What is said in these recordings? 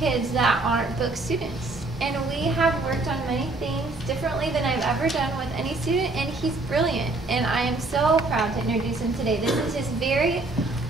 kids that aren't book students. And we have worked on many things differently than I've ever done with any student, and he's brilliant. And I am so proud to introduce him today. This is his very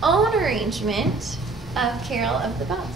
own arrangement of Carol of the Bells.